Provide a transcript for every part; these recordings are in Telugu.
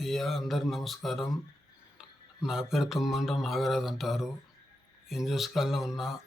అయ్యా అందరు నమస్కారం. నా పేరు తుమ్మండ్ర నాగరాజ్ అంటారు. ఎంజోస్కాల్లో ఉన్నా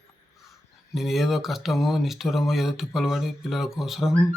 నేను ఏదో కష్టమో నిష్ఠురమో ఏదో తిప్పలు పడి పిల్లల కోసం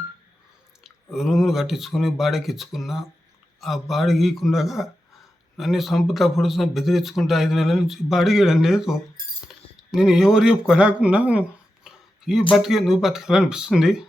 రూములు కట్టించుకొని బాడీకి ఇచ్చుకున్నా ఆ బాడీకి గీకుండగా నన్ను చంపుతప్పుడు బెదిరించుకుంటే ఐదు నెలల నుంచి బాడీ గీయడం లేదు. నేను ఎవరు చెప్పుకోలేకుండా ఈ బతికి నువ్వు బతకాలనిపిస్తుంది.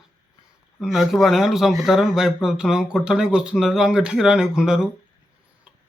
నాకు ఇవాళ సంపుతారని భయపడుతున్నాం కొట్టడానికి వస్తున్నారు అంగటికి రానికున్నారు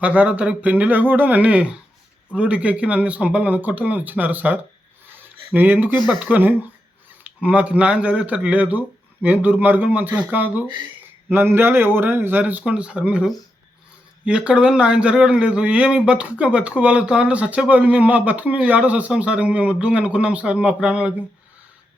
పదహారో తారీఖు పెళ్ళిలో కూడా నన్ను రోడ్డుకి ఎక్కి నన్ను చంపాలని అనుకోవటం వచ్చినారు సార్. నేను ఎందుకు బతుకొని? మాకు న్యాయం జరిగేటట్టు లేదు. మేము దుర్మార్గం మంచిగా కాదు. నంద్యాల ఎవరైనా విచారించుకోండి సార్ మీరు. ఎక్కడ పోయినా న్యాయం జరగడం లేదు. ఏమి బతుకు బతుకు వాళ్ళ తాను సత్యబాబు మేము మా బతుకు మేము ఏడో వస్తాం సార్. మేము వద్దు అనుకున్నాం సార్ మా ప్రాణాలకి.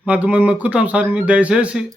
మాకు మేము ఎక్కుతాం సార్. మీరు దయచేసి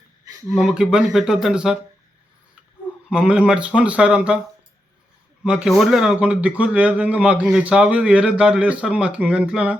మమ్మకి ఇబ్బంది పెట్టొద్దండి సార్. మమ్మల్ని మర్చిపోండి సార్ అంతా. మాకు ఎవరు లేరు అనుకుంటే దిక్కు లేదు ఇంకా మాకు ఇంక చావు వేరే దారి లేదు సార్ మాకు ఇంక ఇంట్లోనా?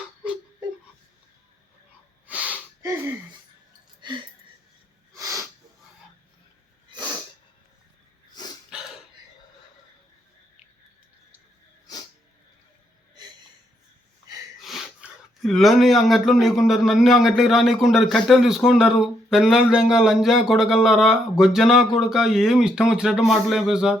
పిల్లని అంగట్లో నీకుండారు నన్ను అంగట్లోకి రానీకుండరు కట్టెలు తీసుకుంటారు పిల్లలు దెంగ లంజా కొడకల్లారా గొజ్జన కొడక ఏం ఇష్టం వచ్చినట్టు మాట్లాడే సార్.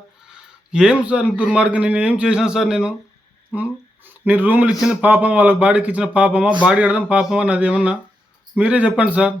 ఏం సార్ దుర్మార్గం? నేను ఏం చేసినా సార్ నేను? నేను రూములు ఇచ్చిన పాపం వాళ్ళకి బాడీకి ఇచ్చిన పాపమా? బాడీ అడడం పాపమా? నాది ఏమన్నా? మీరే చెప్పండి సార్.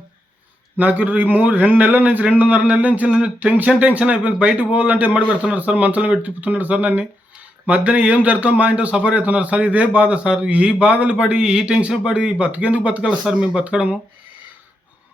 నాకు ఈ మూడు రెండు నెలల నుంచి రెండున్నర నెలల నుంచి నేను టెన్షన్ టెన్షన్ అయిపోయింది. బయటకు పోవాలంటే ఎమ్మడి పెడుతున్నారు సార్ మంచంలో పెట్టి తిప్పుతున్నాడు సార్ నన్ను. మధ్యన ఏం జరుగుతుందో మా ఇంట్లో సఫర్ అవుతున్నారు సార్ ఇదే బాధ సార్. ఈ బాధలు పడి ఈ టెన్షన్ పడి బతికేందుకు బతకాలి సార్ మేము బతకడము?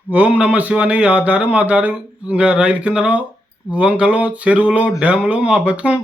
ఓం నమ శివని. ఆ దారి మా దారి ఇంకా రైలు కిందనో వంకలో చెరువులో డ్యాములో మా బతుకం